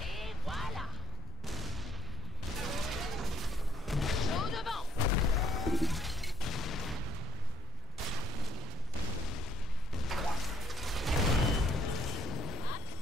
Et voilà. Chaud devant.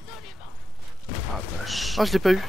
Absolument. Ah. Ah, je l'ai pas eu.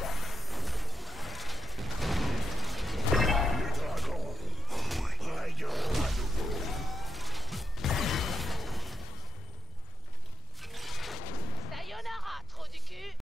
trop du cul.